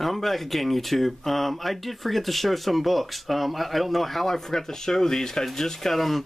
I'm back again, YouTube. Um, I did forget to show some books. Um, I, I, don't know how I forgot to show these. I just got them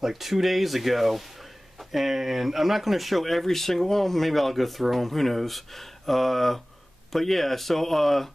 like two days ago. And I'm not going to show every single one. Maybe I'll go through them. Who knows? Uh, but yeah, so uh,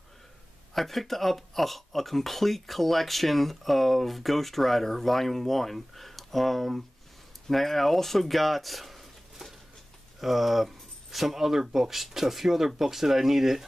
I picked up a, a, complete collection of Ghost Rider Volume 1. Um, and I also got uh, some other books, a few other books that I needed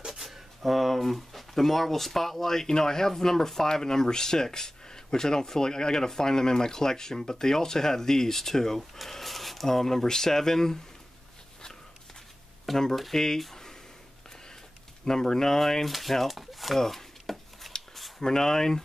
um, the Marvel Spotlight, you know, I have number five and number six, which I don't feel like I, I got to find them in my collection, but they also have these too. Um, number seven, number eight, number nine. Now, uh, number nine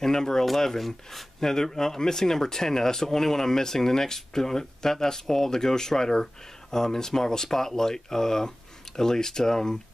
and number 11. Now, uh, I'm missing number 10 now. That's the only one I'm missing. The next, uh, that that's all the Ghost Rider um, in Marvel Spotlight, uh, at least. Um,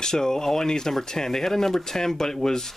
so all I need is number 10. They had a number 10, but it was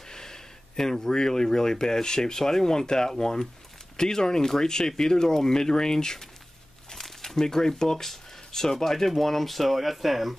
in really, really bad shape. So I didn't want that one. These aren't in great shape either. They're all mid-range, mid-grade books. So, but I did want them, so I got them.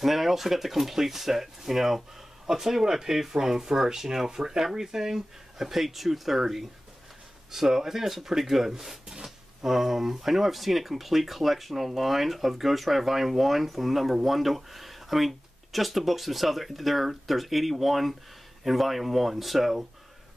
And then I also got the complete set. You know, I'll tell you what I paid for them first. You know, for everything, I paid 230. So I think that's pretty good. Um, I know I've seen a complete collection online of Ghost Rider Volume 1 from number 1 to... I mean, just the books themselves, there there's 81 in volume one. So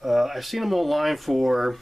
uh, I've seen them online for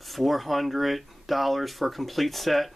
$400 for a complete set.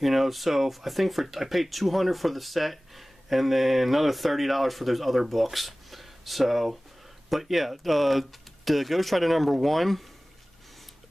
You know, so I think for I paid 200 for the set, and then another $30 for those other books. So, but yeah, uh, the Ghost Rider number one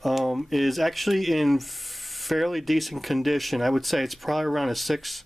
um, is actually in fairly decent condition. I would say it's probably around a six,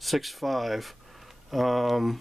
six five. Um,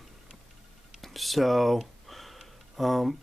so, um,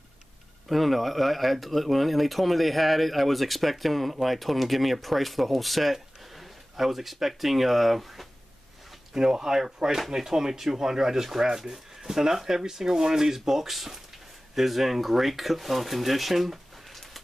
I don't know. I, I, when they told me they had it, I was expecting when I told them to give me a price for the whole set. I was expecting, uh, you know, a higher price. When they told me 200, I just grabbed it. Now, not every single one of these books is in great uh, condition.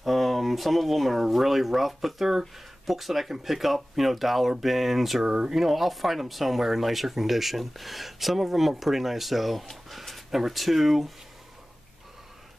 Um, some of them are really rough, but they're books that I can pick up, you know, dollar bins or, you know, I'll find them somewhere in nicer condition. Some of them are pretty nice though. Number two,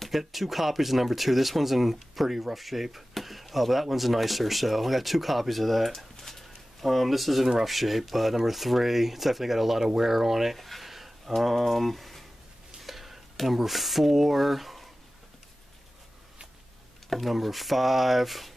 I got two copies of number two. This one's in pretty rough shape, uh, but that one's nicer, so I got two copies of that. Um, this is in rough shape. Uh, number three, it's definitely got a lot of wear on it. Um, number four, number five,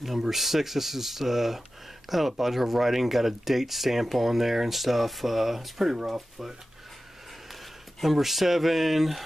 number six. This is uh, kind of a bunch of writing, got a date stamp on there and stuff. Uh, it's pretty rough, but number seven,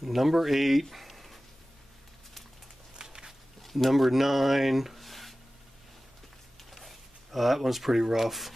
number eight, number nine. Uh, that one's pretty rough.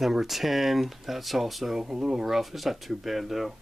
Number 10, that's also a little rough. It's not too bad though.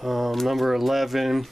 Um, number 11,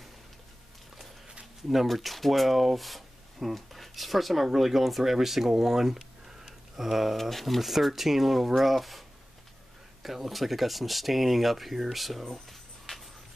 number 12, Hmm. It's the first time I'm really going through every single one. Uh, number 13, a little rough. Got looks like I got some staining up here, so.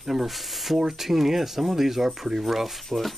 Number 14, yeah, some of these are pretty rough, but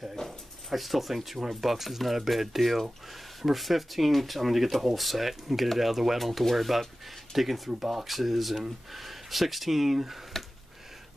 hey, I still think 200 bucks is not a bad deal. Number 15, I'm going to get the whole set and get it out of the way. I don't have to worry about digging through boxes. And 16,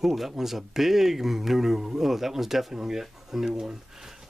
oh, that one's a big new new. Oh, that one's definitely going to get a new one.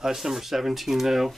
That's number 17 though.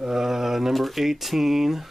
Uh, number 18.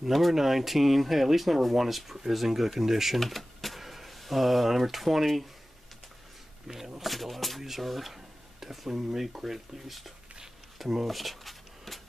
Number 19. Hey, at least number 1 is, is in good condition. Uh, number 20. Yeah, looks like a lot of these are definitely mid-grade at least. To most.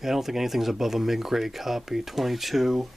Yeah, I don't think anything's above a mid-grade copy. 22.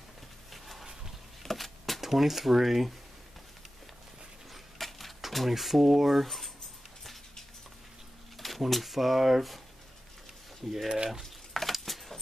23. 24. 25. Yeah.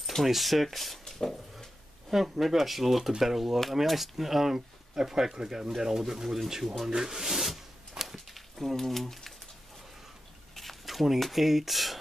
26. Well, maybe I should have looked a better look. I mean, I, um, I probably could have gotten down a little bit more than 200. Um, 28.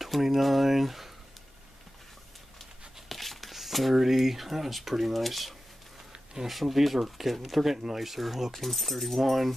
29. 30. That was pretty nice. Yeah, some of these are getting, they're getting nicer looking. 31.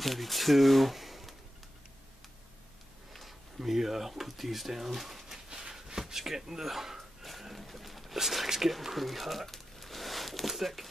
32. Let me uh, put these down. It's getting the This thing's getting pretty hot. Thick.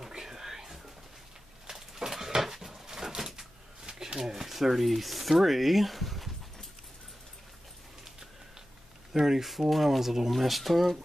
Okay. Okay, 33. 34, that one's a little messed up.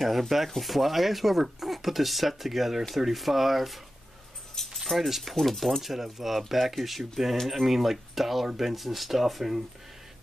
Yeah, they're back and forth. I guess whoever put this set together, 35, probably just pulled a bunch out of uh, back issue bin, I mean like dollar bins and stuff, and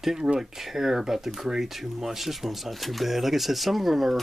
didn't really care about the gray too much. This one's not too bad. Like I said, some of them are,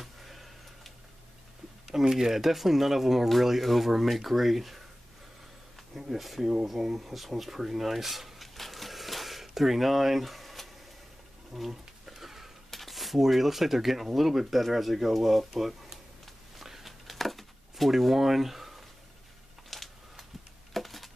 I mean, yeah, definitely none of them are really over mid-grade. Maybe a few of them. This one's pretty nice. 39. Mm. 40. It looks like they're getting a little bit better as they go up, but 41.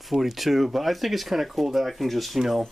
42. But I think it's kind of cool that I can just, you know,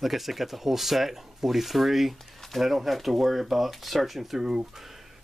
like I said, got the whole set, 43, and I don't have to worry about searching through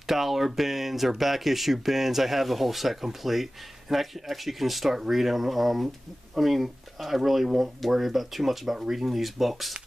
dollar bins or back issue bins. I have the whole set complete, and I actually can start reading. Um, I mean, I really won't worry about too much about reading these books.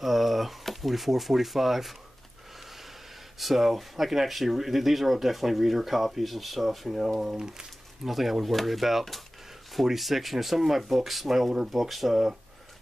Uh, 44, 45. So I can actually, these are all definitely reader copies and stuff, you know, um, nothing I would worry about. 46, you know, some of my books, my older books uh,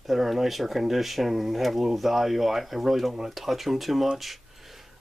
that are in nicer condition and have a little value, I, I really don't want to touch them too much.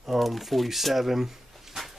Um, 47.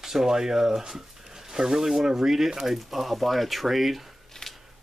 So I, uh, if I really want to read it, I, I'll buy a trade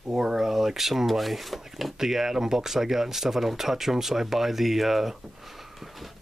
or uh, like some of my like the Adam books I got and stuff. I don't touch them, so I buy the uh,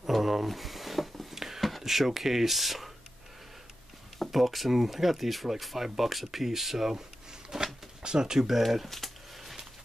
um, showcase books, and I got these for like five bucks a piece, so it's not too bad.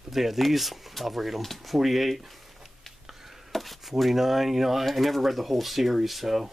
But yeah, these I'll read them. 48, 49. You know, I, I never read the whole series, so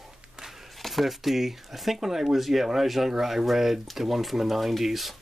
50. I think when I was yeah when I was younger, I read the one from the 90s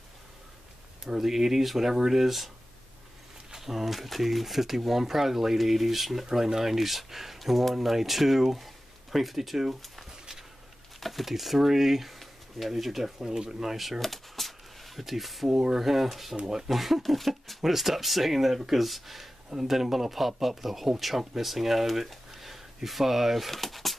or the 80s, whatever it is. Um, 50, 51, probably the late 80s, early 90s. And 192, I mean 52, 53. Yeah, these are definitely a little bit nicer. 54, eh, somewhat. I'm going to stop saying that because then I'm going to pop up with a whole chunk missing out of it. 55,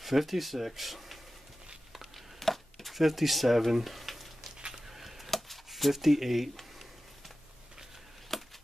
56, 57, 58,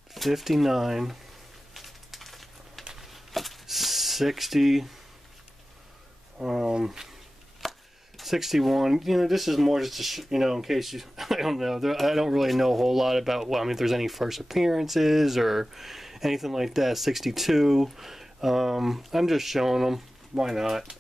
59, 60, um, 61. You know, this is more just, sh- you know, in case you, I don't know, I don't really know a whole lot about, well, I mean, if there's any first appearances or anything like that. 62. Um, I'm just showing them. Why not?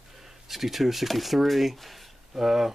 62, 63. Uh,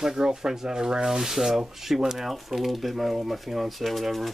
my girlfriend's not around, so she went out for a little bit. My my fiance, whatever.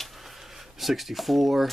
64.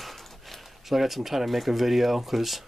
So I got some time to make a video because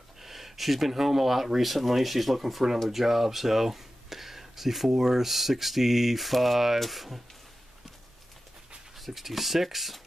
she's been home a lot recently. She's looking for another job, so 64, 65, 66.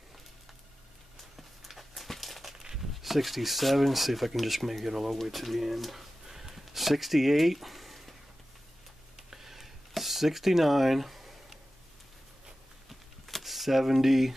67, see if I can just make it all the way to the end. 68, 69, 70,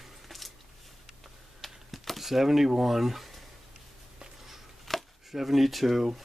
71, 72,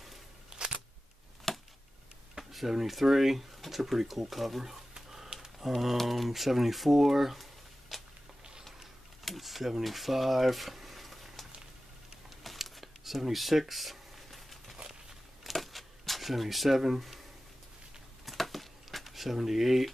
73. That's a pretty cool cover. Um, 74, 75, 76, 77, 78,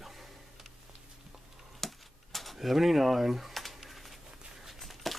79,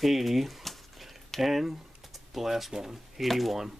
80, and the last one, 81.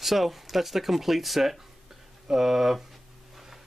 So that's the complete set. Uh,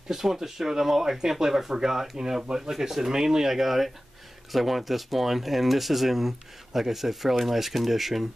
just want to show them all. I can't believe I forgot, you know, but like I said, mainly I got it because I wanted this one, and this is in, like I said, fairly nice condition.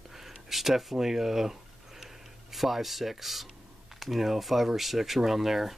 It's definitely a five six, you know, five or six around there.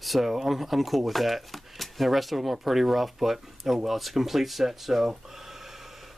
So I'm I'm cool with that. And the rest of them are pretty rough, but oh well, it's a complete set. So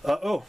uh, oh,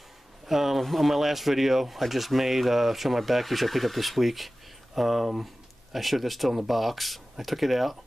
um, on my last video I just made uh, show my back which I picked up this week. Um, I showed this still in the box. I took it out.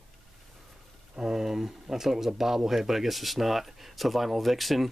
Um, I thought it was a bobblehead, but I guess it's not. It's a vinyl vixen.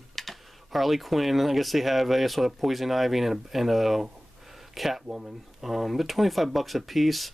Harley Quinn. I guess they have a sort of poison ivy and a, and a Catwoman. Um, but 25 bucks a piece.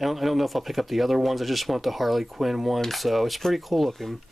I don't, I don't know if I'll pick up the other ones. I just want the Harley Quinn one, so it's pretty cool looking.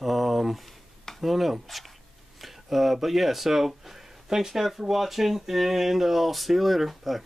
Um, I don't know. Uh, but yeah, so thanks guys for watching, and I'll see you later. Bye.